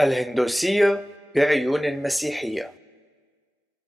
الهندوسية بعيون مسيحية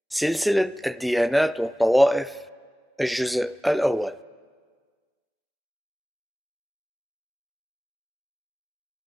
سلسلة الديانات والطوائف الجزء الأول.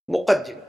مقدمة.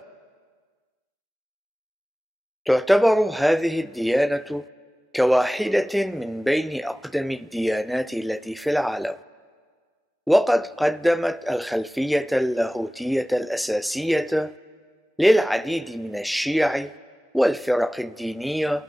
تعتبر هذه الديانة كواحدة من بين أقدم الديانات التي في العالم. وقد قدمت الخلفية اللاهوتية الأساسية للعديد من الشيع والفرق الدينية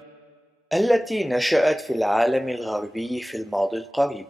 التي نشأت في العالم الغربي في الماضي القريب.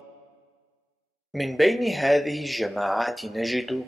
من بين هذه الجماعات نجد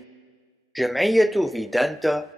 جمعية فيدانتا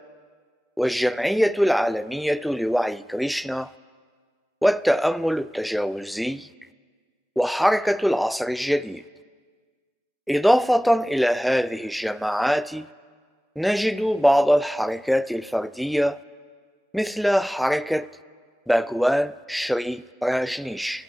والجمعية العالمية لوعي كريشنا والتأمل التجاوزي وحركة العصر الجديد. إضافة إلى هذه الجماعات نجد بعض الحركات الفردية مثل حركة باغوان شري راجنيش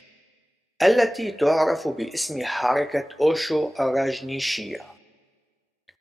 التي تعرف باسم حركة أوشو الراجنيشية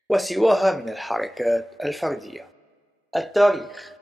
وسواها من الحركات الفردية. التاريخ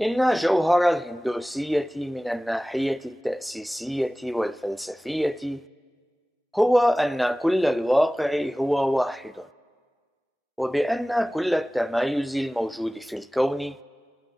إن جوهر الهندوسية من الناحية التأسيسية والفلسفية هو أن كل الواقع هو واحد. وبأن كل التمايز الموجود في الكون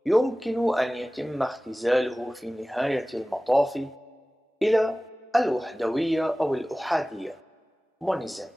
يمكن أن يتم اختزاله في نهاية المطاف إلى الوحدوية أو الأحادية. مونيزم.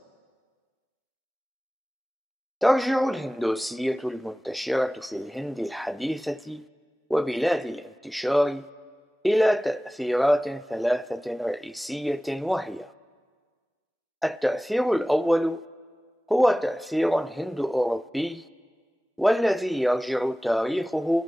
ترجع الهندوسية المنتشرة في الهند الحديثة وبلاد الانتشار إلى تأثيرات ثلاثة رئيسية وهي التأثير الأول هو تأثير هند-أوروبي والذي يرجع تاريخه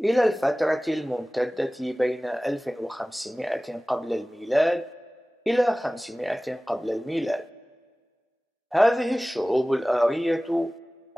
إلى الفترة الممتدة بين 1500 قبل الميلاد إلى 500 قبل الميلاد. هذه الشعوب الآرية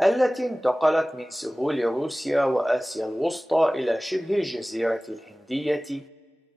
التي انتقلت من سهول روسيا وآسيا الوسطى إلى شبه الجزيرة الهندية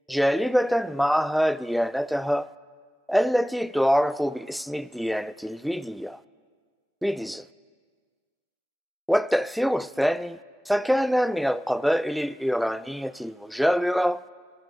جالبة معها ديانتها التي تعرف باسم الديانة الفيدية بيديزم والتأثير الثاني فكان من القبائل الإيرانية المجاورة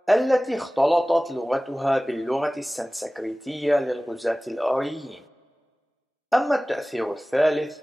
التي اختلطت لغتها باللغة السنسكريتية للغزاة الآريين. أما التأثير الثالث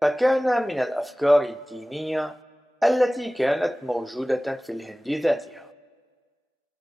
فكان من الأفكار الدينية التي كانت موجودة في الهند ذاتها.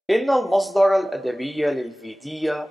إن المصدر الأدبي للفيدية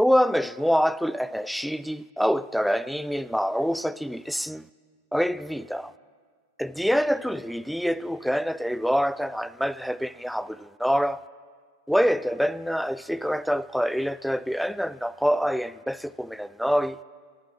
هو مجموعة الأناشيد أو الترانيم المعروفة باسم ريغفيدا الديانة الفيدية كانت عبارة عن مذهب يعبد النار ويتبنى الفكرة القائلة بأن النقاء ينبثق من النار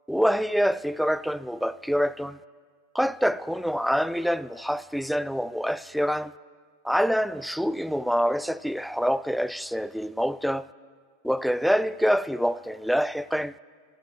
وهي فكرة مبكرة قد تكون عاملا محفزا ومؤثرا على نشوء ممارسة إحراق أجساد الموتى وكذلك في وقت لاحق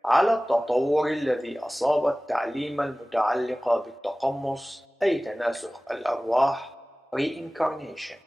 على التطور الذي أصاب التعليم المتعلق بالتقمص أي تناسخ الأرواح reincarnation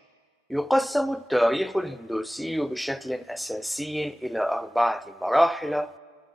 يقسم التاريخ الهندوسي بشكل أساسي إلى أربعة مراحل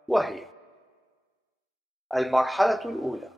وهي المرحلة الأولى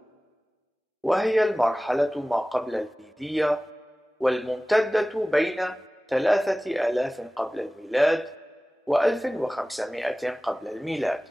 وهي المرحلة ما قبل الفيدية والممتدة بين ثلاثة آلاف قبل الميلاد و1500 قبل الميلاد.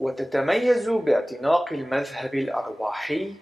وتتميز باعتناق المذهب الأرواحي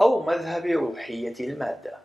أو مذهب روحية المادة.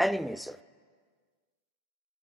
أنيميزم.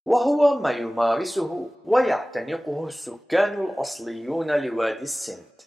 وهو ما يمارسه ويعتنقه السكان الأصليون لوادي السند.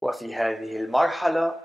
وفي هذه المرحلة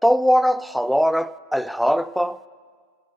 طورت حضارة الهاربا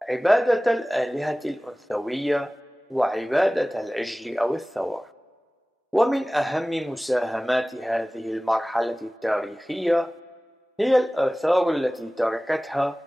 عبادة الآلهة الأنثوية وعبادة العجل أو الثور. ومن أهم مساهمات هذه المرحلة التاريخية هي الآثار التي تركتها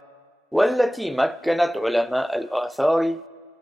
والتي مكنت علماء الآثار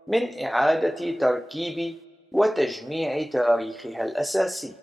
من إعادة تركيب وتجميع تاريخها الأساسي.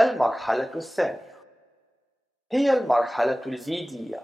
المرحلة الثانية هي المرحلة الفيدية،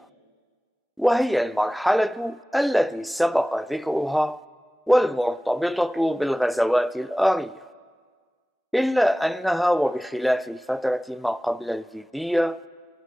وهي المرحلة التي سبق ذكرها والمرتبطة بالغزوات الآرية. إلا أنها وبخلاف الفترة ما قبل الفيدية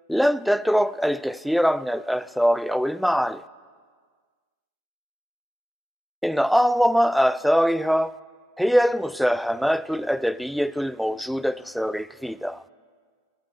لم تترك الكثير من الآثار أو المعالم. إن أعظم آثارها هي المساهمات الأدبية الموجودة في الريكفيدا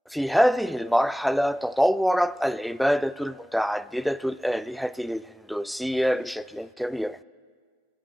في هذه المرحلة تطورت العبادة المتعددة الآلهة للهندوسية بشكل كبير.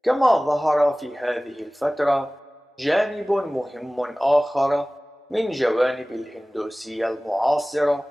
كما ظهر في هذه الفترة جانب مهم آخر من جوانب الهندوسية المعاصرة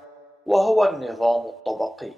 وهو النظام الطبقي.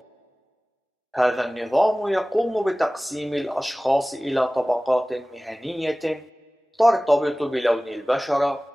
هذا النظام يقوم بتقسيم الأشخاص إلى طبقات مهنية ترتبط بلون البشرة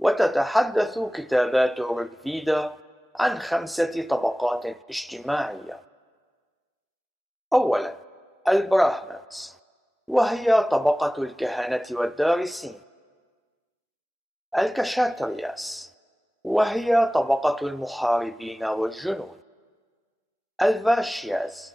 وتتحدث كتابات ريكفيدا عن خمسة طبقات اجتماعية. أولا البراهمانز وهي طبقة الكهنة والدارسين الكشاترياس وهي طبقة المحاربين والجنود. الفاشياز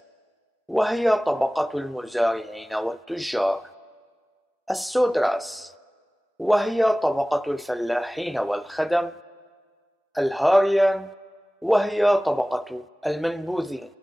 وهي طبقة المزارعين والتجار. السودراس وهي طبقة الفلاحين والخدم. الهاريان وهي طبقة المنبوذين.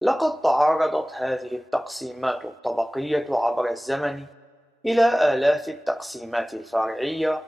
لقد تعرضت هذه التقسيمات الطبقية عبر الزمن إلى آلاف التقسيمات الفرعية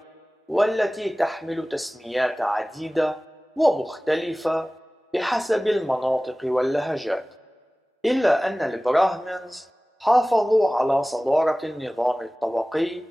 والتي تحمل تسميات عديدة ومختلفة بحسب المناطق واللهجات إلا أن البراهمنز حافظوا على صدارة النظام الطبقي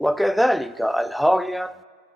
وكذلك الهاريان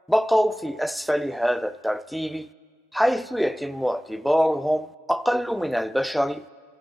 بقوا في أسفل هذا الترتيب حيث يتم اعتبارهم أقل من البشر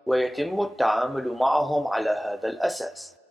ويتم التعامل معهم على هذا الأساس.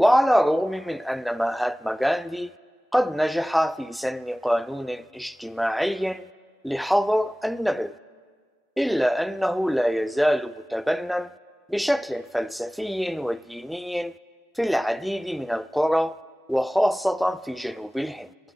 وعلى الرغم من أن ماهاتما غاندي قد نجح في سن قانون اجتماعي لحظر النبذ إلا أنه لا يزال متبنى بشكل فلسفي وديني في العديد من القرى وخاصة في جنوب الهند.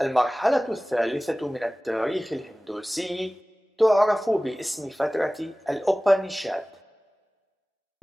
المرحلة الثالثة من التاريخ الهندوسي تعرف باسم فترة الأوبانيشاد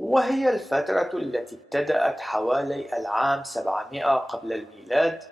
وهي الفترة التي ابتدأت حوالي العام 700 قبل الميلاد.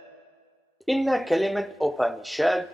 إن كلمة أوبانيشاد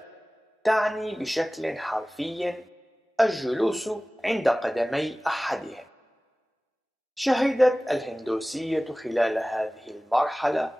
تعني بشكل حرفي الجلوس عند قدمي أحدهم. شهدت الهندوسية خلال هذه المرحلة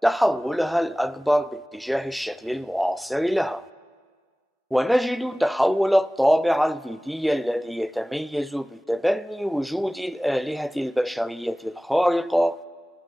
تحولها الأكبر باتجاه الشكل المعاصر لها. ونجد تحول الطابع الفيدي الذي يتميز بتبني وجود الآلهة البشرية الخارقة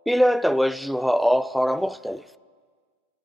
إلى توجه آخر مختلف.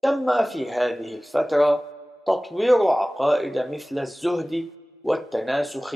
تم في هذه الفترة تطوير عقائد مثل الزهد والتناسخ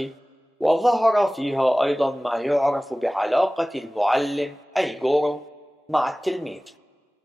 وظهر فيها أيضا ما يعرف بعلاقة المعلم أي جورو مع التلميذ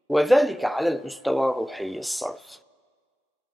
وذلك على المستوى الروحي الصرف.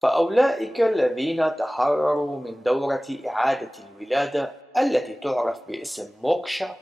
فأولئك الذين تحرروا من دورة إعادة الولادة التي تعرف باسم موكشا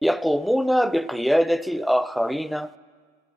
يقومون بقيادة الآخرين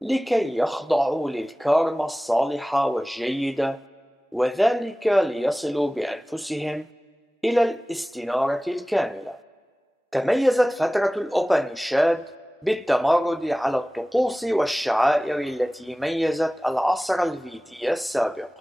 لكي يخضعوا للكارما الصالحة والجيدة وذلك ليصلوا بأنفسهم إلى الاستنارة الكاملة. تميزت فترة الأوبانيشاد بالتمرد على الطقوس والشعائر التي ميزت العصر الفيدي السابق.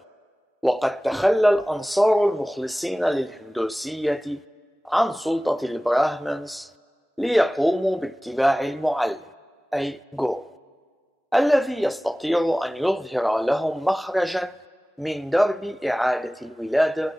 وقد تخلى الأنصار المخلصين للهندوسية عن سلطة البراهمنز ليقوموا باتباع المعلم أي جو الذي يستطيع أن يظهر لهم مخرجا من درب إعادة الولادة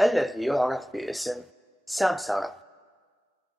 الذي يعرف باسم سامسارا.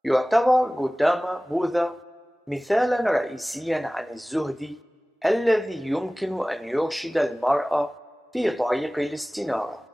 يعتبر غوتاما بوذا مثالا رئيسيا عن الزهد الذي يمكن أن يرشد المرأة في طريق الاستنارة.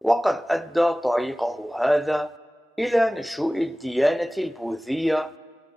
وقد أدى طريقه هذا إلى نشوء الديانة البوذية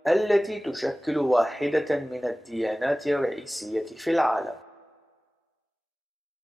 التي تشكل واحدة من الديانات الرئيسية في العالم.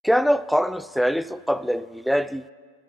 كان القرن الثالث قبل الميلاد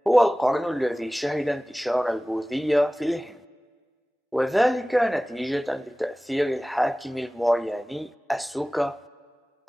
هو القرن الذي شهد انتشار البوذية في الهند. وذلك نتيجة لتأثير الحاكم المورياني أسوكا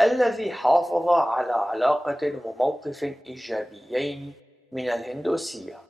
الذي حافظ على علاقة وموقف إيجابيين من الهندوسية.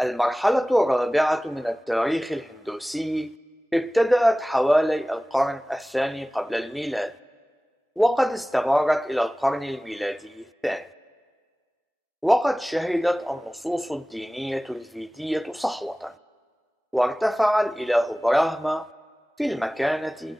المرحلة الرابعة من التاريخ الهندوسي ابتدأت حوالي القرن الثاني قبل الميلاد وقد استمرت إلى القرن الميلادي الثاني. وقد شهدت النصوص الدينية الفيدية صحوة وارتفع الإله براهما في المكانة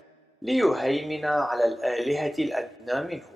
ليهيمن على الآلهة الأدنى منه.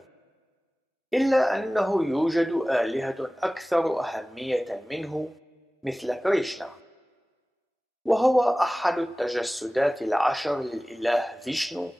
إلا أنه يوجد آلهة أكثر أهمية منه مثل كريشنا وهو أحد التجسدات العشر للإله فيشنو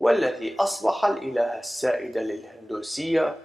والذي أصبح الإله السائد للهندوسية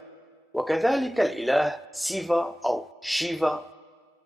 وكذلك الإله سيفا أو شيفا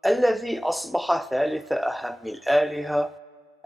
الذي أصبح ثالث أهم الآلهة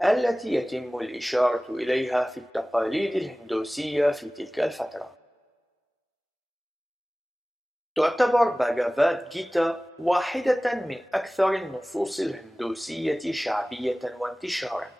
التي يتم الإشارة إليها في التقاليد الهندوسية في تلك الفترة. تعتبر باغافات جيتا واحدة من أكثر النصوص الهندوسية شعبية وانتشارا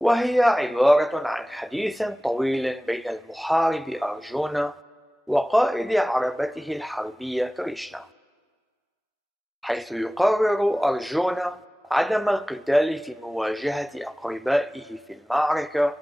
وهي عبارة عن حديث طويل بين المحارب أرجونا وقائد عربته الحربية كريشنا حيث يقرر أرجونا عدم القتال في مواجهة أقربائه في المعركة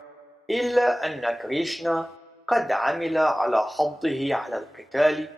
إلا أن كريشنا قد عمل على حضه على القتال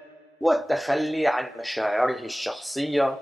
والتخلي عن مشاعره الشخصية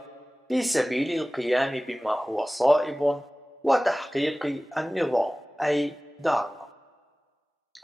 في سبيل القيام بما هو صائب وتحقيق النظام أي دارما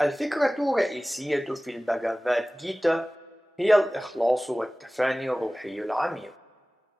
الفكرة الرئيسية في الباغافات جيتا هي الإخلاص والتفاني الروحي العميق.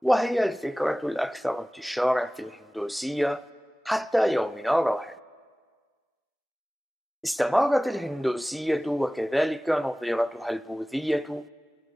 وهي الفكرة الأكثر انتشارا في الهندوسية حتى يومنا راهن استمرت الهندوسية وكذلك نظيرتها البوذية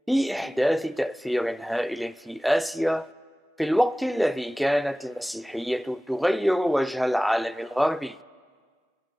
في إحداث تأثير هائل في آسيا في الوقت الذي كانت المسيحية تغير وجه العالم الغربي.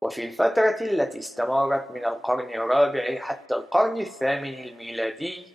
وفي الفترة التي استمرت من القرن الرابع حتى القرن الثامن الميلادي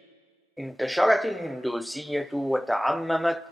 انتشرت الهندوسية وتعممت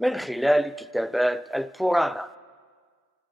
من خلال كتابات البورانا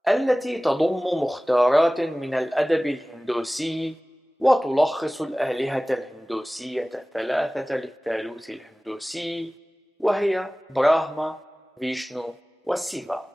التي تضم مختارات من الأدب الهندوسي وتلخص الآلهة الهندوسية الثلاثة للثالوث الهندوسي وهي براهما، فيشنو وسيفا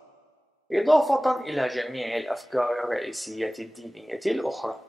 إضافة إلى جميع الأفكار الرئيسية الدينية الأخرى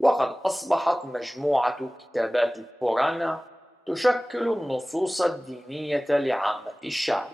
وقد أصبحت مجموعة كتابات البورانا تشكل النصوص الدينية لعامة الشعب.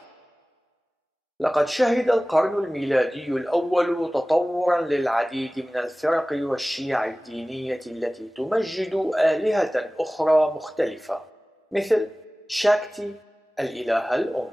لقد شهد القرن الميلادي الأول تطورا للعديد من الفرق والشيع الدينية التي تمجد آلهة أخرى مختلفة مثل شاكتي الإله الأم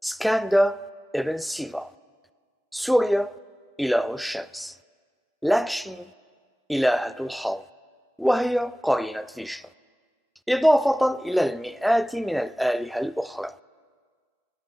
سكاندا ابن سيفا سوريا إله الشمس لاكشمي إلهة الحظ وهي قرينة فيشنو. إضافة إلى المئات من الآلهة الأخرى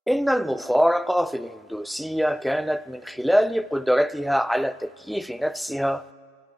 إن المفارقة في الهندوسية كانت من خلال قدرتها على تكييف نفسها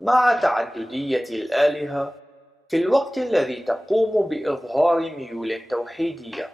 مع تعددية الآلهة في الوقت الذي تقوم بإظهار ميول توحيدية.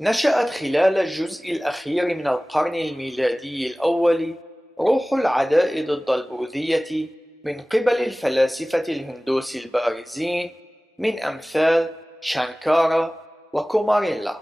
نشأت خلال الجزء الأخير من القرن الميلادي الأول روح العداء ضد البوذية من قبل الفلاسفة الهندوس البارزين من أمثال شانكارا وكوماريلا.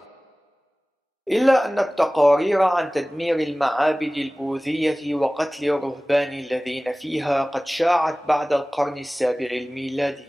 إلا أن التقارير عن تدمير المعابد البوذية وقتل الرهبان الذين فيها قد شاعت بعد القرن السابع الميلادي.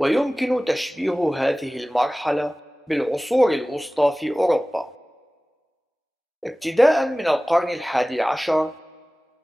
ويمكن تشبيه هذه المرحلة بالعصور الوسطى في أوروبا. ابتداء من القرن الحادي عشر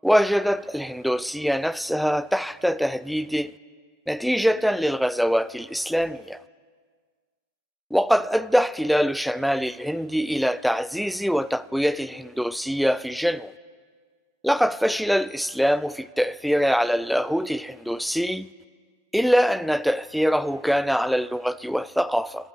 وجدت الهندوسية نفسها تحت تهديد نتيجة للغزوات الإسلامية. وقد أدى احتلال شمال الهند إلى تعزيز وتقوية الهندوسية في الجنوب. لقد فشل الإسلام في التأثير على اللاهوت الهندوسي إلا أن تأثيره كان على اللغة والثقافة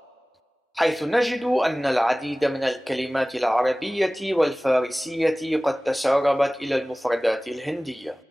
حيث نجد أن العديد من الكلمات العربية والفارسية قد تسربت إلى المفردات الهندية.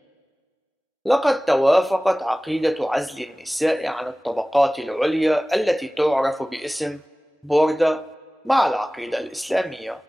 لقد توافقت عقيدة عزل النساء عن الطبقات العليا التي تعرف باسم بوردا مع العقيدة الإسلامية.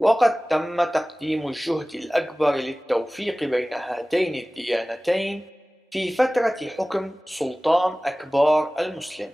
وقد تم تقديم الجهد الأكبر للتوفيق بين هاتين الديانتين في فترة حكم سلطان أكبار المسلم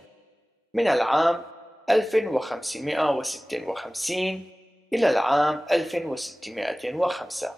من العام 1556 إلى العام 1605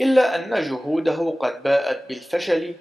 إلا أن جهوده قد باءت بالفشل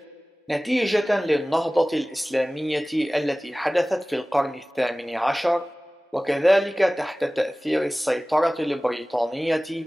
نتيجة للنهضة الإسلامية التي حدثت في القرن الثامن عشر وكذلك تحت تأثير السيطرة البريطانية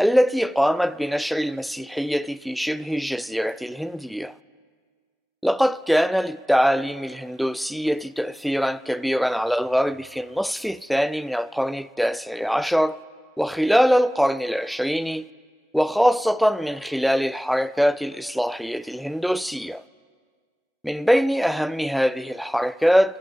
التي قامت بنشر المسيحية في شبه الجزيرة الهندية. لقد كان للتعاليم الهندوسية تأثيرا كبيرا على الغرب في النصف الثاني من القرن التاسع عشر وخلال القرن العشرين وخاصة من خلال الحركات الإصلاحية الهندوسية. من بين أهم هذه الحركات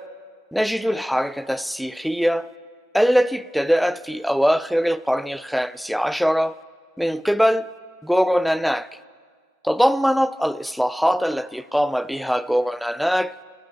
نجد الحركة السيخية التي ابتدأت في أواخر القرن الخامس عشر من قبل غوروناناك تضمنت الإصلاحات التي قام بها غوروناناك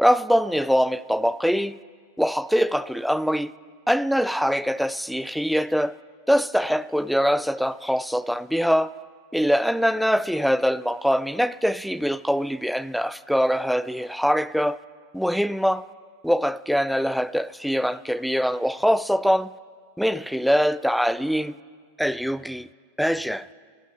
رفض النظام الطبقي وحقيقة الأمر أن الحركة السيخية تستحق دراسة خاصة بها إلا أننا في هذا المقام نكتفي بالقول بأن أفكار هذه الحركة مهمة وقد كان لها تأثيرا كبيرا وخاصة من خلال تعاليم اليوغي باجان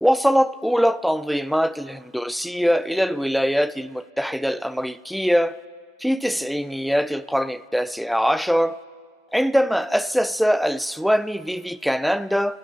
وصلت أولى التنظيمات الهندوسية إلى الولايات المتحدة الأمريكية في تسعينيات القرن التاسع عشر عندما أسس السوامي فيفيكاناندا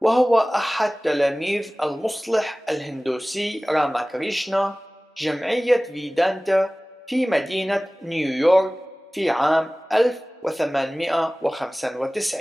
وهو أحد تلاميذ المصلح الهندوسي راماكريشنا جمعية فيدانتا في مدينة نيويورك في عام 1895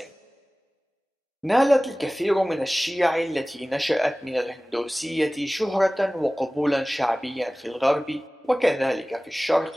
نالت الكثير من الشيع التي نشأت من الهندوسية شهرة وقبولا شعبيا في الغرب وكذلك في الشرق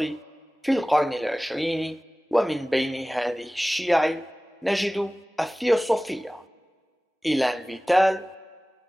في القرن العشرين ومن بين هذه الشيع نجد الثيوصوفية إيلان فيتال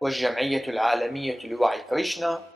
والجمعية العالمية لوعي كريشنا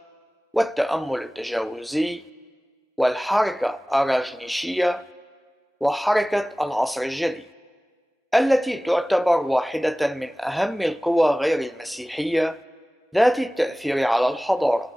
والتأمل التجاوزي والحركة الراجنيشية وحركة العصر الجديد التي تعتبر واحدة من أهم القوى غير المسيحية ذات التأثير على الحضارة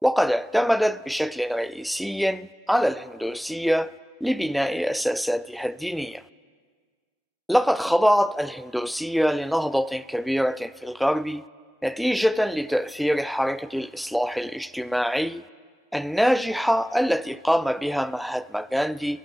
وقد اعتمدت بشكل رئيسي على الهندوسية لبناء أساساتها الدينية. لقد خضعت الهندوسية لنهضة كبيرة في الغرب نتيجة لتأثير حركة الإصلاح الاجتماعي الناجحة التي قام بها مهاتما غاندي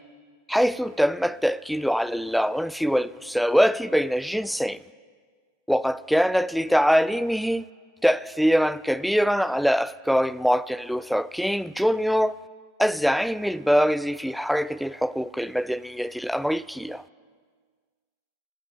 حيث تم التأكيد على اللاعنف والمساواة بين الجنسين. وقد كانت لتعاليمه تأثيرا كبيرا على أفكار مارتن لوثر كينغ جونيور الزعيم البارز في حركة الحقوق المدنية الأمريكية.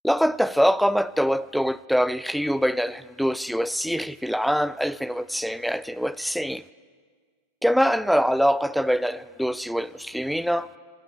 لقد تفاقم التوتر التاريخي بين الهندوس والسيخ في العام 1990 كما أن العلاقة بين الهندوس والمسلمين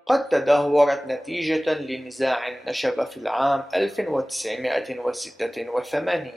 قد تدهورت نتيجة لنزاع نشب في العام 1986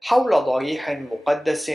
حول ضريح مقدس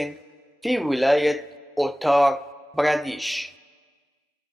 في ولاية أوتار براديش.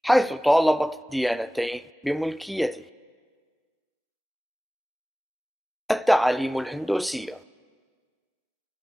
حيث طالبت الديانتين بملكيته. التعاليم الهندوسية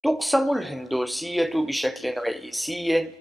تقسم الهندوسية بشكل رئيسي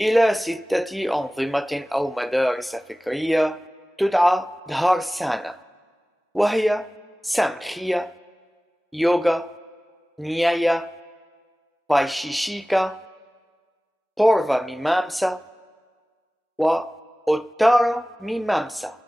إلى ستة أنظمة أو مدارس فكرية تدعى دهارسانا وهي سامخية يوغا نيايا فايشيشيكا بورفا ميمامسا وأوتارا ميمامسا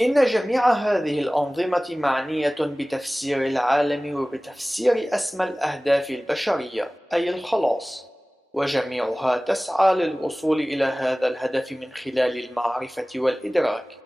إن جميع هذه الأنظمة معنية بتفسير العالم وبتفسير أسمى الأهداف البشرية أي الخلاص. وجميعها تسعى للوصول إلى هذا الهدف من خلال المعرفة والإدراك.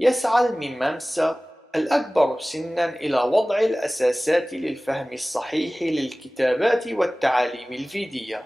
يسعى الميمامسا الأكبر سنا إلى وضع الأساسات للفهم الصحيح للكتابات والتعاليم الفيدية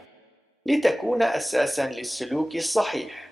لتكون أساسا للسلوك الصحيح.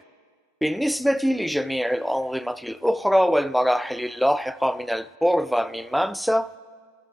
بالنسبة لجميع الأنظمة الأخرى والمراحل اللاحقة من البورفا ميمامسا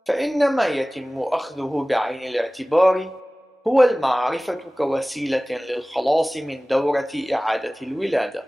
فإن ما يتم أخذه بعين الاعتبار هو المعرفة كوسيلة للخلاص من دورة إعادة الولادة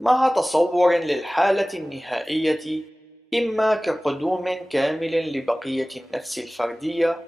مع تصور للحالة النهائية إما كقدوم كامل لبقية النفس الفردية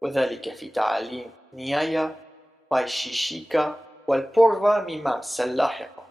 وذلك في تعاليم نيايا بايشيشيكا والبورفا ميمامسا اللاحقة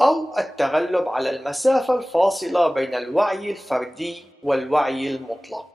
أو التغلب على المسافة الفاصلة بين الوعي الفردي والوعي المطلق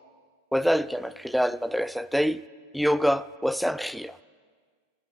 وذلك من خلال مدرستي يوغا وسامخيا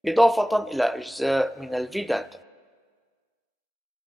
إضافة إلى أجزاء من الفيدانتا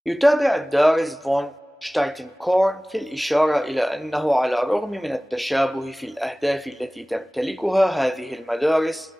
يتابع دارس فون شتايتنكورن في الإشارة إلى أنه على الرغم من التشابه في الأهداف التي تمتلكها هذه المدارس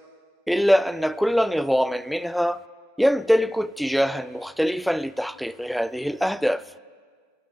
إلا أن كل نظام منها يمتلك اتجاها مختلفا لتحقيق هذه الأهداف.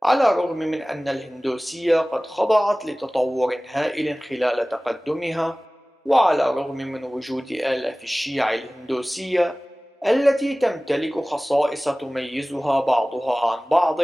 على الرغم من أن الهندوسية قد خضعت لتطور هائل خلال تقدمها وعلى الرغم من وجود آلاف الشيع الهندوسية التي تمتلك خصائص تميزها بعضها عن بعض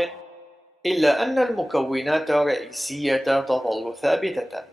إلا أن المكونات الرئيسية تظل ثابتة.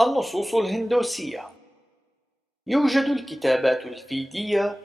النصوص الهندوسية يوجد الكتابات الفيدية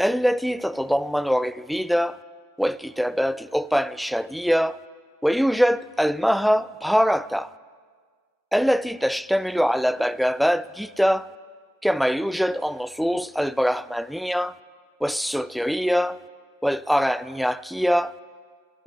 التي تتضمن ريغفيدا والكتابات الأوبانيشادية ويوجد الماها بهاراتا التي تشتمل على باغافات جيتا كما يوجد النصوص البراهمانية والسوتيرية والأرانياكية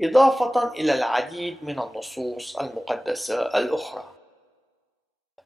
إضافة إلى العديد من النصوص المقدسة الأخرى.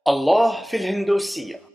الله في الهندوسية.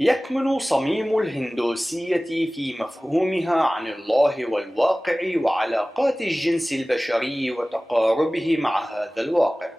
يكمن صميم الهندوسية في مفهومها عن الله والواقع وعلاقات الجنس البشري وتقاربه مع هذا الواقع.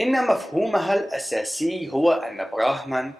إن مفهومها الأساسي هو أن براهمان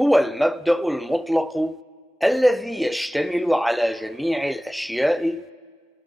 هو المبدأ المطلق الذي يشتمل على جميع الأشياء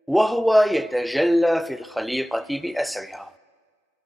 وهو يتجلى في الخليقة بأسرها،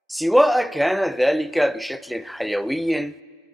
سواء كان ذلك بشكل حيوي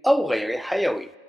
أو غير حيوي.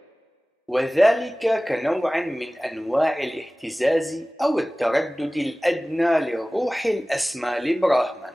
وذلك كنوع من أنواع الاهتزاز أو التردد الأدنى للروح الأسمى لبراهمان.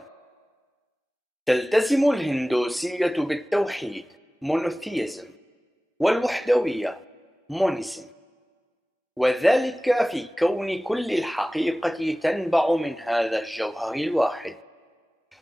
تلتزم الهندوسية بالتوحيد monotheism والوحدوية monism. وذلك في كون كل الحقيقة تنبع من هذا الجوهر الواحد.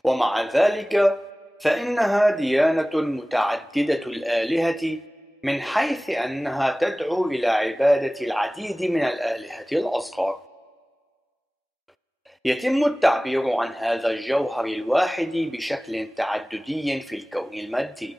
ومع ذلك فإنها ديانة متعددة الآلهة من حيث أنها تدعو إلى عبادة العديد من الآلهة الأصغر. يتم التعبير عن هذا الجوهر الواحد بشكل تعددي في الكون المادي،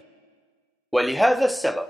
ولهذا السبب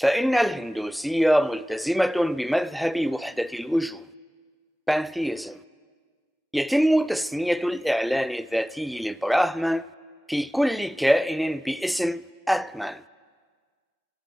فإن الهندوسية ملتزمة بمذهب وحدة الوجود pantheism. يتم تسمية الإعلان الذاتي لبراهمان في كل كائن باسم أتمان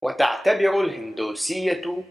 وتعتبر الهندوسية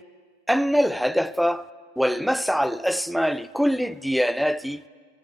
أن الهدف والمسعى الأسمى لكل الديانات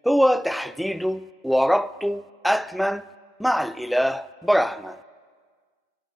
هو تحديد وربط أتمن مع الإله براهمان.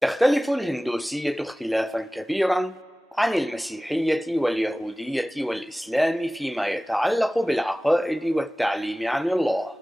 تختلف الهندوسية اختلافا كبيرا عن المسيحية واليهودية والإسلام فيما يتعلق بالعقائد والتعليم عن الله.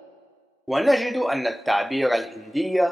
ونجد أن التعبير الهندي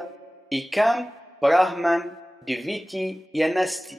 إيكام براهمان ديفيتي يانستي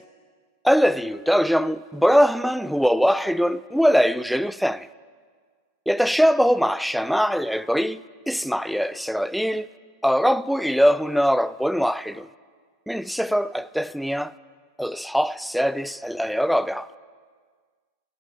الذي يترجم براهمان هو واحد ولا يوجد ثاني. يتشابه مع الشماع العبري اسمع يا إسرائيل الرب إلهنا رب واحد. من سفر التثنية الإصحاح السادس الآية الرابعة.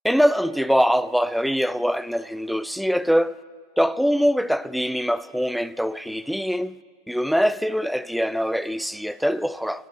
إن الانطباع الظاهري هو أن الهندوسية تقوم بتقديم مفهوم توحيدي يماثل الأديان الرئيسية الأخرى.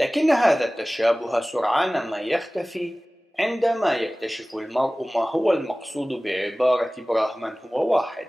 لكن هذا التشابه سرعان ما يختفي عندما يكتشف المرء ما هو المقصود بعبارة براهمان هو واحد.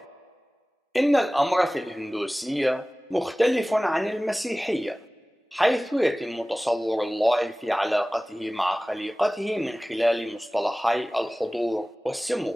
إن الأمر في الهندوسية مختلف عن المسيحية حيث يتم تصور الله في علاقته مع خليقته من خلال مصطلحي الحضور والسمو.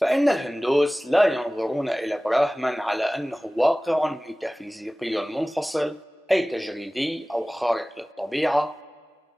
فإن الهندوس لا ينظرون إلى براهمان على أنه واقع ميتافيزيقي منفصل أي تجريدي أو خارق للطبيعة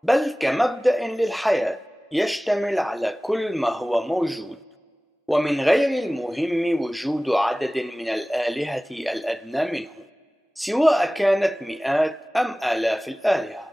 بل كمبدأ للحياة يشتمل على كل ما هو موجود. ومن غير المهم وجود عدد من الآلهة الأدنى منه سواء كانت مئات أم آلاف الآلهة.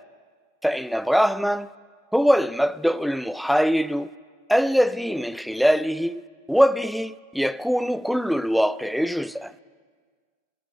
فإن براهمان هو المبدأ المحايد الذي من خلاله وبه يكون كل الواقع جزءا.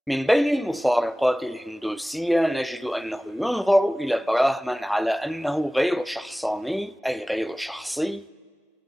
من بين المفارقات الهندوسية نجد أنه ينظر إلى براهمان على أنه غير شخصاني أي غير شخصي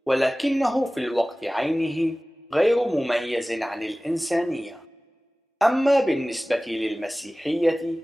ولكنه في الوقت عينه غير مميز عن الإنسانية. أما بالنسبة للمسيحية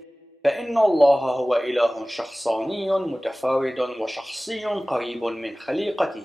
فإن الله هو إله شخصاني متفارد وشخصي قريب من خليقته.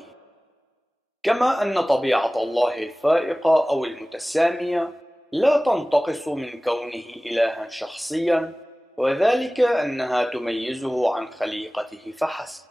كما أن طبيعة الله الفائقة أو المتسامية لا تنتقص من كونه إلها شخصيا وذلك أنها تميزه عن خليقته فحسب.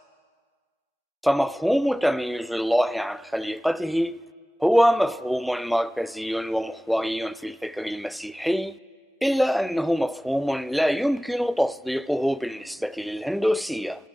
فمفهوم تميز الله عن خليقته هو مفهوم مركزي ومحوري في الفكر المسيحي إلا أنه مفهوم لا يمكن تصديقه بالنسبة للهندوسية.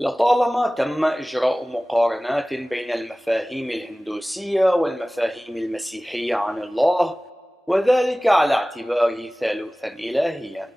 لطالما تم إجراء مقارنات بين المفاهيم الهندوسية والمفاهيم المسيحية عن الله وذلك على اعتباره ثالوثا إلهيا.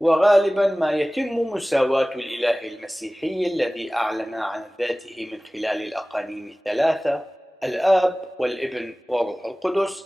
وغالبا ما يتم مساواة الإله المسيحي الذي أعلن عن ذاته من خلال الأقانيم الثلاثة الآب والابن وروح القدس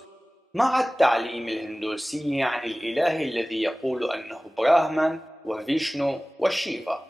مع التعليم الهندوسي عن الإله الذي يقول أنه براهمان وفيشنو وشيفا.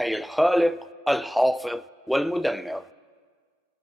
أي الخالق الحافظ والمدمر.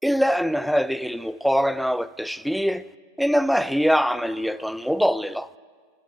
إلا أن هذه المقارنة والتشبيه إنما هي عملية مضللة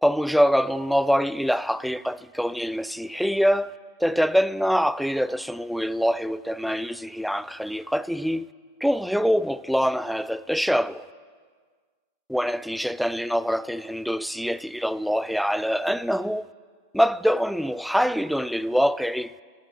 فمجرد النظر إلى حقيقة كون المسيحية تتبنى عقيدة سمو الله وتمايزه عن خليقته تظهر بطلان هذا التشابه. ونتيجة لنظرة الهندوسية إلى الله على أنه مبدأ محايد للواقع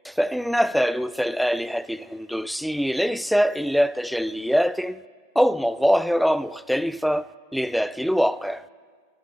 فإن ثالوث الآلهة الهندوسي ليس إلا تجليات أو مظاهر مختلفة لذات الواقع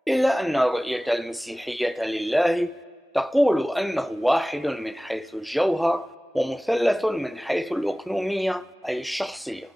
إلا أن رؤية المسيحية لله تقول أنه واحد من حيث الجوهر ومثلث من حيث الأقنومية أي الشخصية.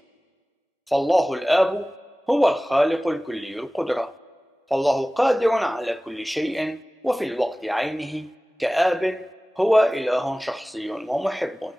فالله الآب هو الخالق الكلي القدرة. فالله قادر على كل شيء وفي الوقت عينه كآب هو إله شخصي ومحب.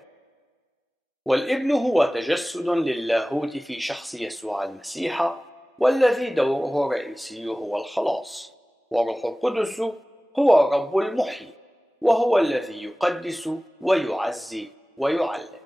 والابن هو تجسد للاهوت في شخص يسوع المسيح والذي دوره الرئيسي هو الخلاص. وروح القدس هو رب المحيي وهو الذي يقدس ويعزي ويعلم.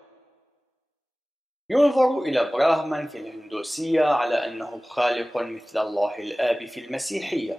ينظر إلى براهمان في الهندوسية على أنه خالق مثل الله الآب في المسيحية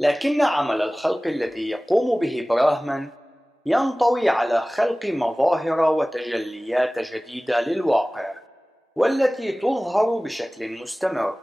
لكن عمل الخلق الذي يقوم به براهمان ينطوي على خلق مظاهر وتجليات جديدة للواقع والتي تظهر بشكل مستمر.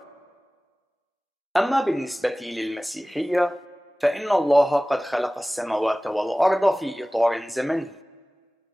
أما بالنسبة للمسيحية فإن الله قد خلق السماوات والأرض في إطار زمني.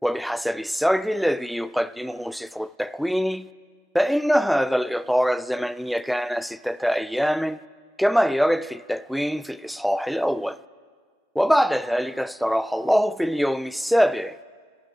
وبحسب السرد الذي يقدمه سفر التكوين فإن هذا الإطار الزمني كان ستة أيام كما يرد في التكوين في الإصحاح الأول. وبعد ذلك استراح الله في اليوم السابع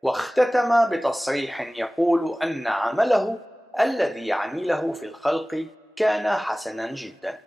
واختتم بتصريح يقول أن عمله الذي عمله في الخلق كان حسنا جدا.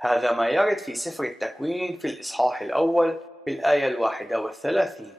هذا ما يرد في سفر التكوين في الإصحاح الأول في الآية الواحدة والثلاثين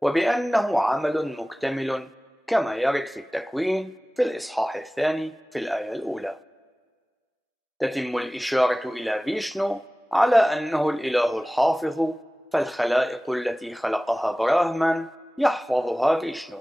وبأنه عمل مكتمل كما يرد في التكوين في الإصحاح الثاني في الآية الأولى. تتم الإشارة إلى فيشنو على أنه الإله الحافظ فالخلائق التي خلقها براهمان يحفظها فيشنو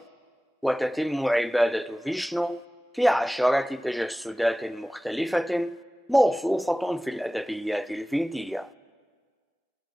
وتتم عبادة فيشنو في عشرة تجسدات مختلفة موصوفة في الأدبيات الفيدية.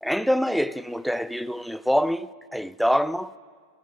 عندما يتم تهديد النظام أي دارما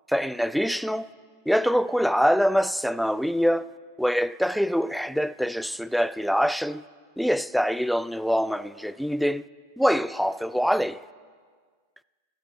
فإن فيشنو يترك العالم السماوي ويتخذ إحدى التجسدات العشر ليستعيد النظام من جديد ويحافظ عليه.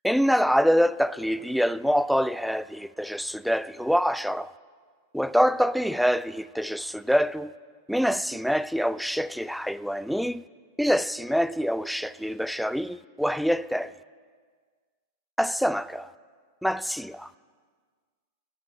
إن العدد التقليدي المعطى لهذه التجسدات هو عشرة وترتقي هذه التجسدات من السمات أو الشكل الحيواني إلى السمات أو الشكل البشري وهي التالي السمكة ماتسيا.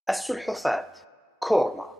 السلحفاة كورما.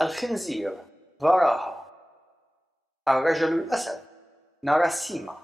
الخنزير فراها. الرجل الأسد ناراسيما.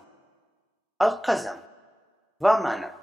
القزم فامانا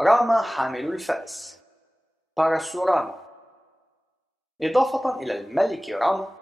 راما حامل الفأس. باراسوراما إضافة إلى الملك راما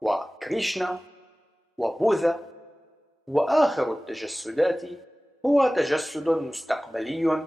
وكريشنا وبوذا وآخر التجسدات هو تجسد مستقبلي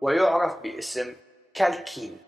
ويعرف باسم كالكين.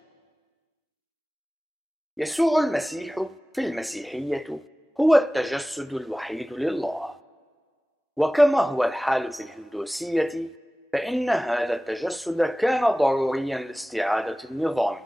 يسوع المسيح في المسيحية هو التجسد الوحيد لله. وكما هو الحال في الهندوسية فإن هذا التجسد كان ضروريا لاستعادة النظام.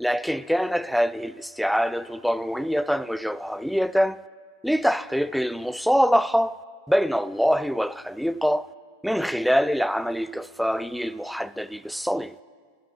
لكن كانت هذه الاستعادة ضرورية وجوهرية لتحقيق المصالحة بين الله والخليقة من خلال العمل الكفاري المحدد بالصليب.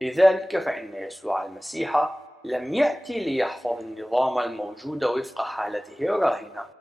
لذلك فإن يسوع المسيح لم يأتي ليحفظ النظام الموجود وفق حالته الراهنة.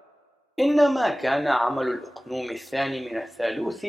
إنما كان عمل الأقنوم الثاني من الثالوث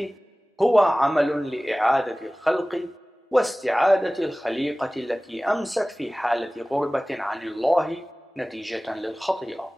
هو عمل لإعادة الخلق واستعادة الخليقة التي أمست في حالة غربة عن الله نتيجة للخطيئة.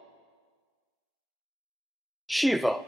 شيفا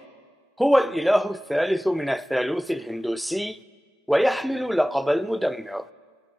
هو الإله الثالث من الثالوث الهندوسي ويحمل لقب المدمر،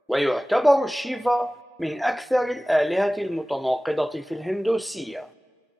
ويعتبر شيفا من أكثر الآلهة المتناقضة في الهندوسية،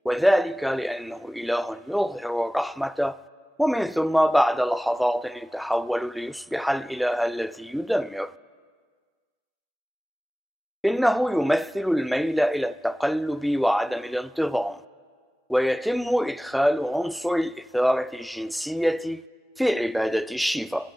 وذلك لأنه إله يظهر الرحمة ومن ثم بعد لحظات يتحول ليصبح الإله الذي يدمر. إنه يمثل الميل إلى التقلب وعدم الانتظام ويتم إدخال عنصر الإثارة الجنسية في عبادة الشيفا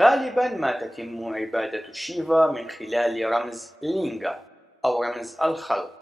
غالبا ما تتم عبادة شيفا من خلال رمز لينغا أو رمز الخلق.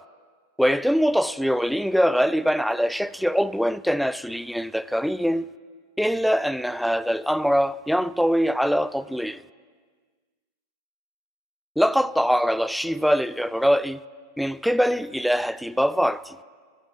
ويتم تصوير لينغا غالبا على شكل عضو تناسلي ذكري إلا أن هذا الأمر ينطوي على تضليل. لقد تعرض شيفا للإغراء من قبل الإلهة بافارتي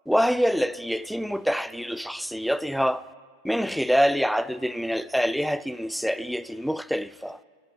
وهي التي يتم تحديد شخصيتها من خلال عدد من الآلهة النسائية المختلفة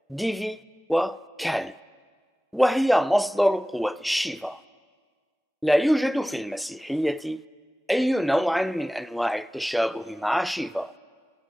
ديفي وكالي وهي مصدر قوة الشيفا لا يوجد في المسيحية أي نوع من أنواع التشابه مع شيفا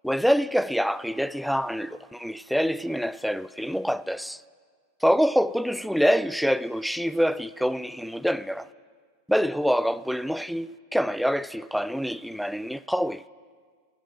وذلك في عقيدتها عن الأقنوم الثالث من الثالوث المقدس. فروح القدس لا يشابه شيفا في كونه مدمرا بل هو رب المحيي كما يرد في قانون الإيمان النقاوي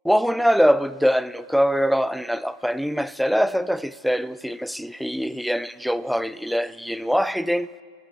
وهنا لا بد أن نكرر أن الأقانيم الثلاثة في الثالوث المسيحي هي من جوهر إلهي واحد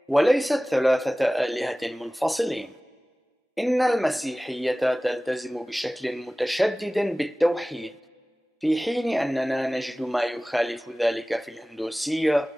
وليست ثلاثة آلهة منفصلين. إن المسيحية تلتزم بشكل متشدد بالتوحيد، في حين أننا نجد ما يخالف ذلك في الهندوسية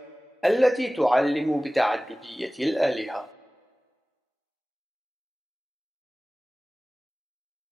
التي تعلم بتعددية الآلهة.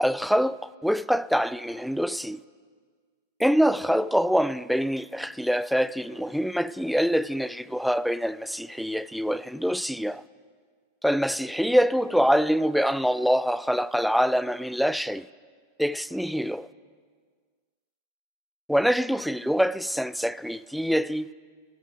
الخلق وفق التعليم الهندوسي إن الخلق هو من بين الاختلافات المهمة التي نجدها بين المسيحية والهندوسية. فالمسيحية تعلم بأن الله خلق العالم من لا شيء إكس نيهيلو. ونجد في اللغة السنسكريتية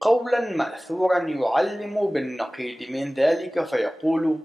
قولا مأثورا يعلم بالنقيض من ذلك فيقول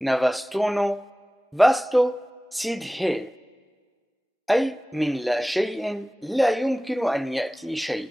نافاستونو فاستو سيد هي أي من لا شيء لا يمكن أن يأتي شيء.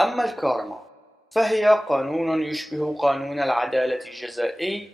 أما الكارما فهي قانون يشبه قانون العدالة الجزائي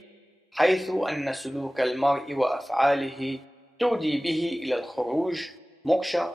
حيث أن سلوك المرء وأفعاله تودي به إلى الخروج موكشا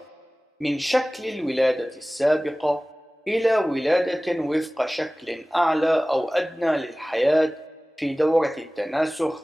من شكل الولادة السابقة إلى ولادة وفق شكل أعلى أو أدنى للحياة في دورة التناسخ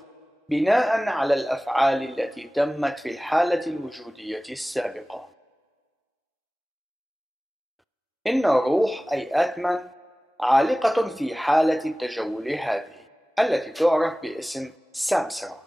بناء على الأفعال التي تمت في الحالة الوجودية السابقة. إن الروح أي آتمان عالقة في حالة التجول هذه التي تعرف باسم سامسرا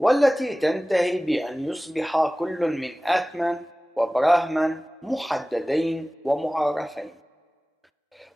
والتي تنتهي بأن يصبح كل من آتمان وبراهمان محددين ومعرفين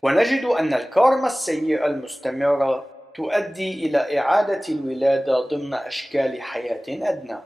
ونجد أن الكارما السيئة المستمرة تؤدي إلى إعادة الولادة ضمن أشكال حياة أدنى.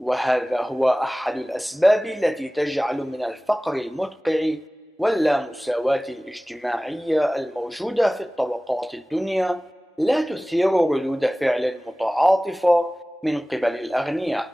وهذا هو أحد الأسباب التي تجعل من الفقر المدقع واللامساواة الاجتماعية الموجودة في الطبقات الدنيا لا تثير ردود فعل متعاطفة من قبل الأغنياء.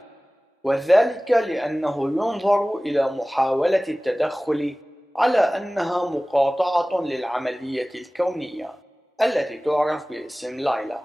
وذلك لأنه ينظر إلى محاولة التدخل على أنها مقاطعة للعملية الكونية. التي تعرف باسم ليلى.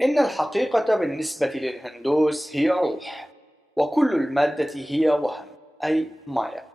إن الحقيقة بالنسبة للهندوس هي روح وكل المادة هي وهم أي مايا.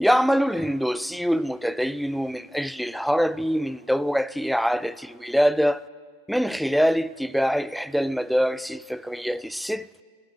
يعمل الهندوسي المتدين من أجل الهرب من دورة إعادة الولادة من خلال اتباع إحدى المدارس الفكرية الست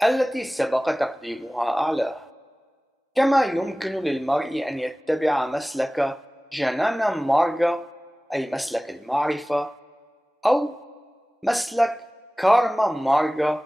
التي سبق تقديمها أعلاه. كما يمكن للمرء أن يتبع مسلك جانانا مارغا أي مسلك المعرفة أو مسلك كارما مارجا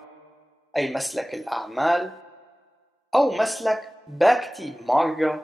أي مسلك الأعمال أو مسلك باكتي مارجا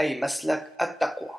أي مسلك التقوى.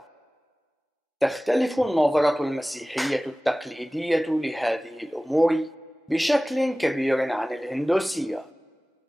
تختلف النظرة المسيحية التقليدية لهذه الأمور بشكل كبير عن الهندوسية.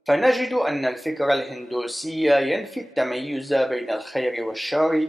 فنجد أن الفكر الهندوسي ينفي التميز بين الخير والشر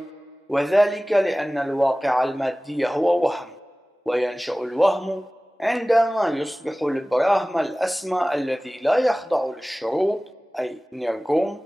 وذلك لأن الواقع المادي هو وهم وينشأ الوهم عندما يصبح البراهما الأسمى الذي لا يخضع للشروط أي نيرجوم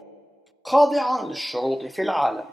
خاضعا للشروط في العالم.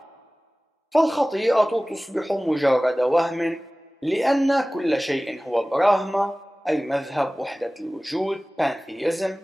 فالخطيئة تصبح مجرد وهم لأن كل شيء هو براهما أي مذهب وحدة الوجود pantheism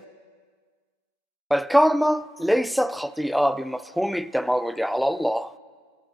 فالكارما ليست خطيئة بمفهوم التمرد على الله.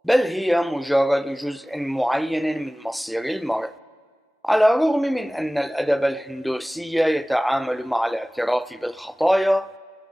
بل هي مجرد جزء معين من مصير المرء. على الرغم من أن الأدب الهندوسي يتعامل مع الاعتراف بالخطايا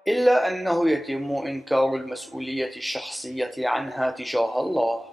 إلا أنه يتم إنكار المسؤولية الشخصية عنها تجاه الله.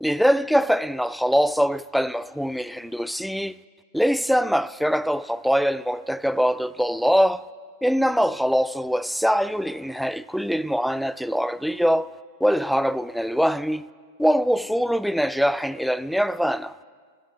لذلك فإن الخلاص وفق المفهوم الهندوسي ليس مغفرة الخطايا المرتكبة ضد الله إنما الخلاص هو السعي لإنهاء كل المعاناة الأرضية والهرب من الوهم والوصول بنجاح إلى النيرفانا.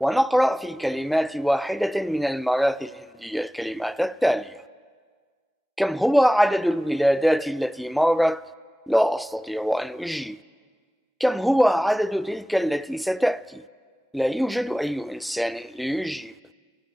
ونقرأ في كلمات واحدة من المراثي الهندية الكلمات التالية. كم هو عدد الولادات التي مرت؟ لا أستطيع أن أجيب. كم هو عدد تلك التي ستأتي؟ لا يوجد أي إنسان ليجيب.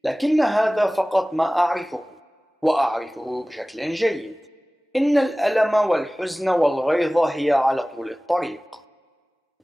لكن هذا فقط ما أعرفه وأعرفه بشكل جيد. إن الألم والحزن والغيظ هي على طول الطريق.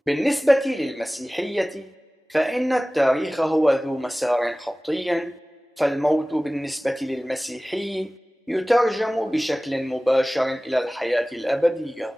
بالنسبة للمسيحية فإن التاريخ هو ذو مسار خطي فالموت بالنسبة للمسيحي يترجم بشكل مباشر إلى الحياة الأبدية.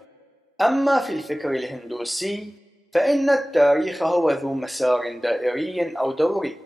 أما في الفكر الهندوسي فإن التاريخ هو ذو مسار دائري أو دوري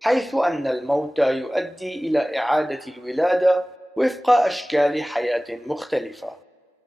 حيث أن الموت يؤدي إلى إعادة الولادة وفق أشكال حياة مختلفة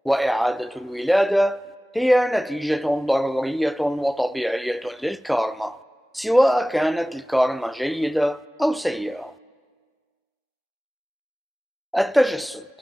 وإعادة الولادة هي نتيجة ضرورية وطبيعية للكارما سواء كانت الكارما جيدة أو سيئة. التجسد.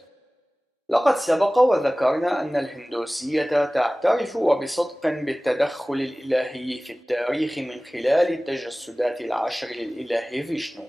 لقد سبق وذكرنا أن الهندوسية تعترف وبصدق بالتدخل الإلهي في التاريخ من خلال التجسدات العشر للإله فيشنو.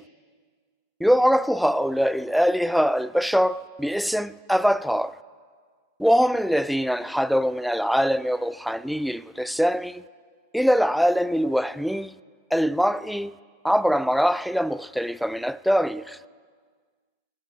يعرف هؤلاء الآلهة البشر باسم أفاتار، وهم الذين انحدروا من العالم الروحاني المتسامي إلى العالم الوهمي المرئي عبر مراحل مختلفة من التاريخ.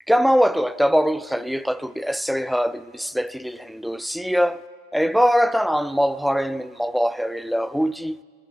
كما وتعتبر الخليقة بأسرها بالنسبة للهندوسية عبارة عن مظهر من مظاهر اللاهوت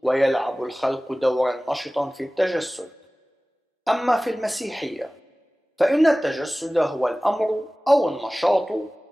ويلعب الخلق دورا نشطا في التجسد أما في المسيحية فإن التجسد هو الأمر أو النشاط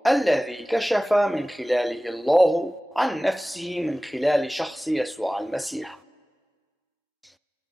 الذي كشف من خلاله الله عن نفسه من خلال شخص يسوع المسيح.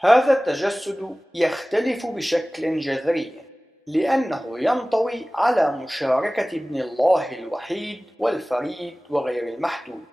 هذا التجسد يختلف بشكل جذري لأنه ينطوي على مشاركة ابن الله الوحيد والفريد وغير المحدود.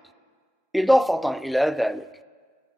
إضافة إلى ذلك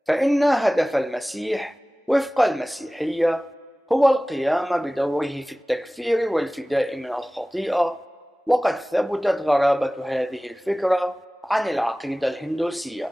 فإن هدف المسيح وفق المسيحية هو القيام بدوره في التكفير والفداء من الخطيئة وقد ثبتت غرابة هذه الفكرة عن العقيدة الهندوسية.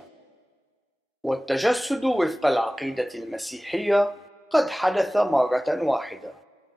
والتجسد وفق العقيدة المسيحية قد حدث مرة واحدة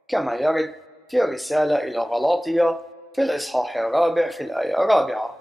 كما يرد في الرسالة إلى غلاطيا في الإصحاح الرابع في الآية الرابعة.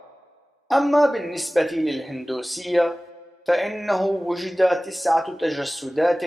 أما بالنسبة للهندوسية فإنه وجد تسعة تجسدات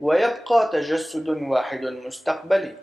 ويبقى تجسد واحد مستقبلي.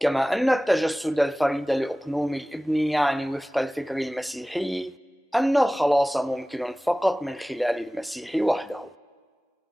كما أن التجسد الفريد لأقنوم الإبن يعني وفق الفكر المسيحي أن الخلاص ممكن فقط من خلال المسيح وحده.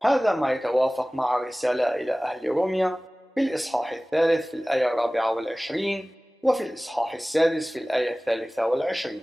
هذا ما يتوافق مع الرسالة إلى أهل روميا في الإصحاح الثالث في الآية الرابعة والعشرين وفي الإصحاح السادس في الآية الثالثة والعشرين.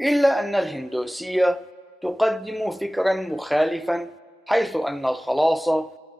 إلا أن الهندوسية تقدم فكرا مخالفا حيث أن الخلاص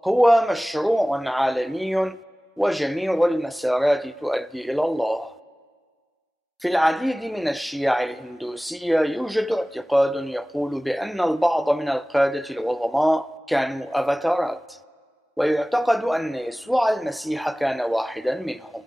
هو مشروع عالمي وجميع المسارات تؤدي إلى الله. في العديد من الشيع الهندوسية يوجد اعتقاد يقول بأن البعض من القادة العظماء كانوا أفاتارات ويعتقد أن يسوع المسيح كان واحدا منهم.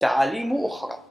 تعاليم أخرى.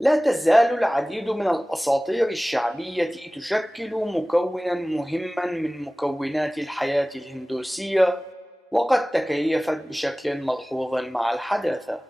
لا تزال العديد من الأساطير الشعبية تشكل مكونا مهما من مكونات الحياة الهندوسية وقد تكيفت بشكل ملحوظ مع الحداثة.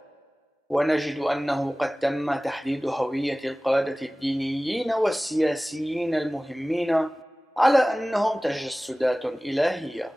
ونجد أنه قد تم تحديد هوية القادة الدينيين والسياسيين المهمين على أنهم تجسدات إلهية.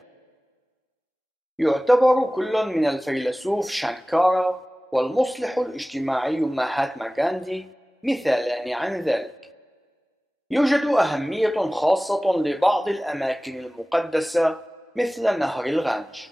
يعتبر كل من الفيلسوف شانكارا والمصلح الاجتماعي ماهاتما غاندي مثالان عن ذلك. يوجد أهمية خاصة لبعض الأماكن المقدسة مثل نهر الغانج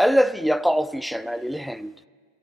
الذي يقع في شمال الهند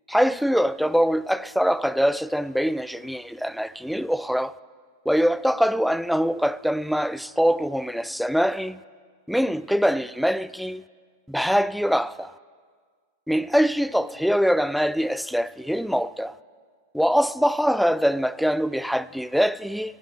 حيث يعتبر الأكثر قداسة بين جميع الأماكن الأخرى ويعتقد أنه قد تم إسقاطه من السماء من قبل الملك بهاجيراثا من أجل تطهير رماد أسلافه الموتى وأصبح هذا المكان بحد ذاته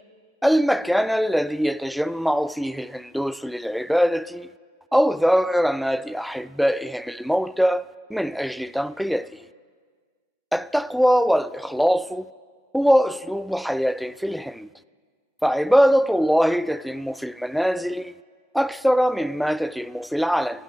المكان الذي يتجمع فيه الهندوس للعبادة أو ذر رماد أحبائهم الموتى من أجل تنقيته. التقوى والإخلاص هو أسلوب حياة في الهند. فعبادة الله تتم في المنازل أكثر مما تتم في العلن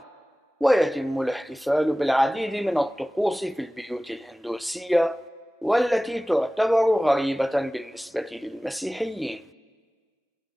ويتم الاحتفال بالعديد من الطقوس في البيوت الهندوسية والتي تعتبر غريبة بالنسبة للمسيحيين.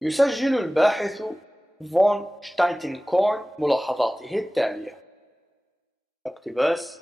يسجل الباحث فون شتايتنكورن ملاحظاته التالية. اقتباس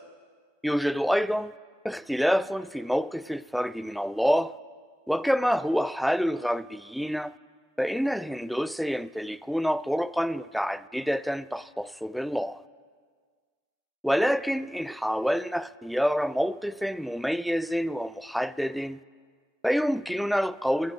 يوجد أيضا اختلاف في موقف الفرد من الله وكما هو حال الغربيين فإن الهندوس يمتلكون طرقا متعددة تختص بالله. ولكن إن حاولنا اختيار موقف مميز ومحدد فيمكننا القول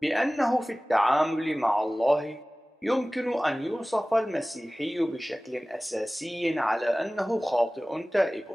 بأنه في التعامل مع الله يمكن أن يوصف المسيحي بشكل أساسي على أنه خاطئ تائب.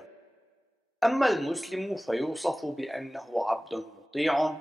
أما المسلم فيوصف بأنه عبد مطيع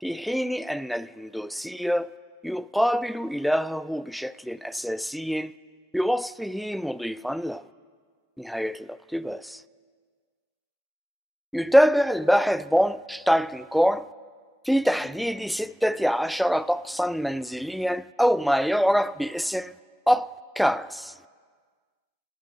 في حين أن الهندوسي يقابل إلهه بشكل أساسي بوصفه مضيفا له. نهاية الاقتباس. يتابع الباحث فون شتايتنكورن في تحديد ستة عشر طقسا منزليا أو ما يعرف باسم أب كارس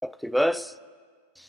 اقتباس.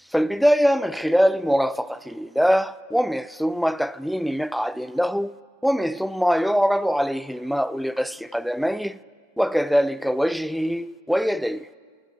فالبداية من خلال مرافقة الإله ومن ثم تقديم مقعد له ومن ثم يعرض عليه الماء لغسل قدميه وكذلك وجهه ويديه.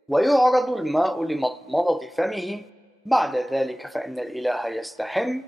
ويعرض الماء لمضمضة فمه. بعد ذلك فإن الإله يستحم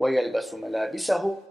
ويلبس ملابسه.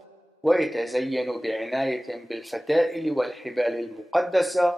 ويتزين بعناية بالفتائل والحبال المقدسة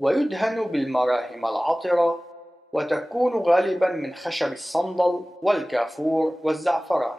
ويدهن بالمراهم العطرة وتكون غالبا من خشب الصندل والكافور والزعفران.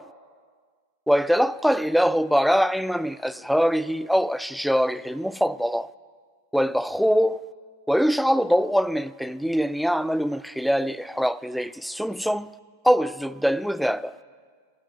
ويتلقى الإله براعم من أزهاره أو أشجاره المفضلة والبخور ويشعل ضوء من قنديل يعمل من خلال إحراق زيت السمسم أو الزبدة المذابة.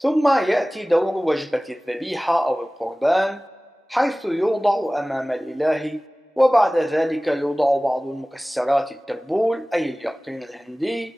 ثم يأتي دور وجبة الذبيحة أو القربان حيث يوضع أمام الإله وبعد ذلك يوضع بعض المكسرات التبول أي اليقطين الهندي.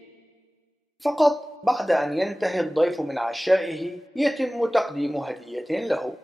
فقط بعد أن ينتهي الضيف من عشائه يتم تقديم هدية له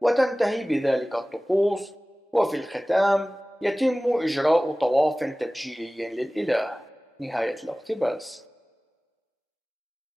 وتنتهي بذلك الطقوس وفي الختام يتم إجراء طواف تبجيلي للإله. نهاية الاقتباس.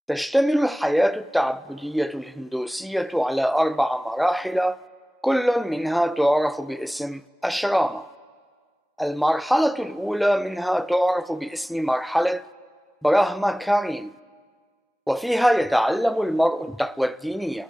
تشتمل الحياة التعبدية الهندوسية على أربع مراحل كل منها تعرف باسم أشراما. المرحلة الأولى منها تعرف باسم مرحلة براهما كارين وفيها يتعلم المرء التقوى الدينية.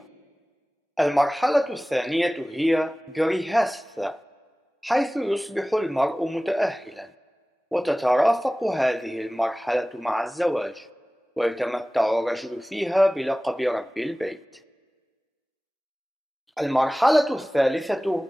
المرحلة الثانية هي جريهاستha حيث يصبح المرء متأهلا وتترافق هذه المرحلة مع الزواج. ويتمتع الرجل فيها بلقب رب البيت. المرحلة الثالثة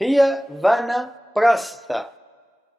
هي فانا براستha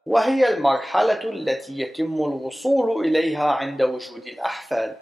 وهي المرحلة التي يتم الوصول إليها عند وجود الأحفاد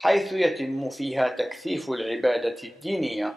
حيث يتم فيها تكثيف العبادة الدينية.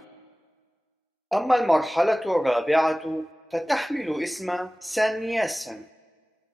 أما المرحلة الرابعة فتحمل اسم سانياسن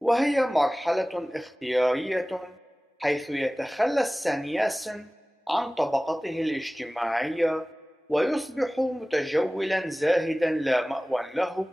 وهي مرحلة اختيارية حيث يتخلى السانياسن عن طبقته الاجتماعية ويصبح متجولا زاهدا لا مأوى له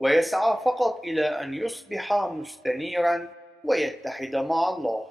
ويسعى فقط إلى أن يصبح مستنيرا ويتحد مع الله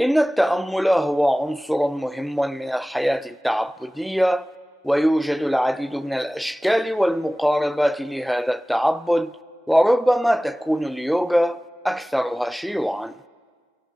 إن التأمل هو عنصر مهم من الحياة التعبدية ويوجد العديد من الأشكال والمقاربات لهذا التعبد وربما تكون اليوغا أكثرها شيوعًا.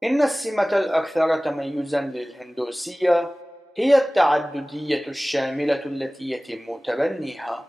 إن السمة الأكثر تميزًا للهندوسية هي التعددية الشاملة التي يتم تبنيها،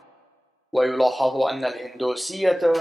ويلاحظ أن الهندوسية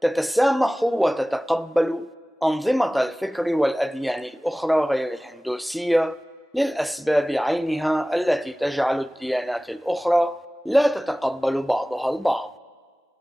تتسامح وتتقبل أنظمة الفكر والأديان الأخرى غير الهندوسية للأسباب عينها التي تجعل الديانات الأخرى لا تتقبل بعضها البعض.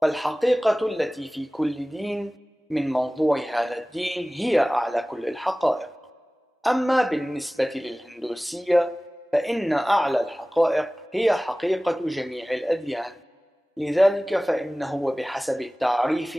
فالحقيقة التي في كل دين من منظور هذا الدين هي أعلى كل الحقائق. أما بالنسبة للهندوسية فإن أعلى الحقائق هي حقيقة جميع الأديان. لذلك فإنه وبحسب التعريف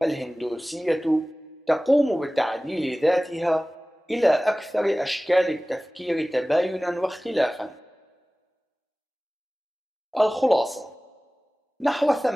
فالهندوسية تقوم بتعديل ذاتها إلى أكثر أشكال التفكير تباينا واختلافا. الخلاصة نحو 80%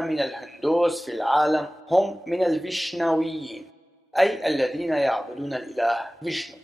من الهندوس في العالم هم من الفيشناويين أي الذين يعبدون الإله فيشنو.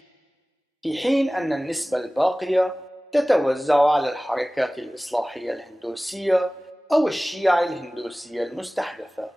في حين أن النسبة الباقية تتوزع على الحركات الإصلاحية الهندوسية أو الشيعة الهندوسية المستحدثة.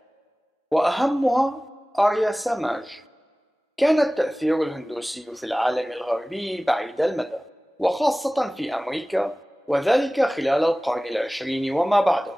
وأهمها آريا ساماج. كان التأثير الهندوسي في العالم الغربي بعيد المدى وخاصة في أمريكا وذلك خلال القرن العشرين وما بعده.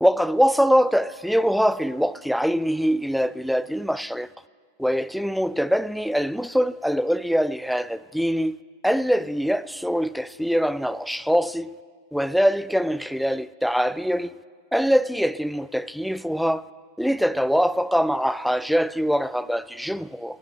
وقد وصل تأثيرها في الوقت عينه إلى بلاد المشرق ويتم تبني المثل العليا لهذا الدين الذي يأسر الكثير من الأشخاص وذلك من خلال التعابير التي يتم تكييفها لتتوافق مع حاجات ورغبات الجمهور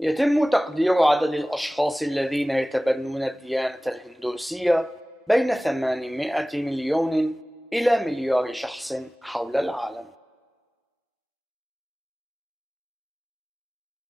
يتم تقدير عدد الأشخاص الذين يتبنون الديانة الهندوسية بين 800 مليون إلى مليار شخص حول العالم.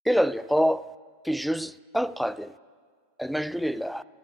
إلى اللقاء في الجزء القادم. المجد لله.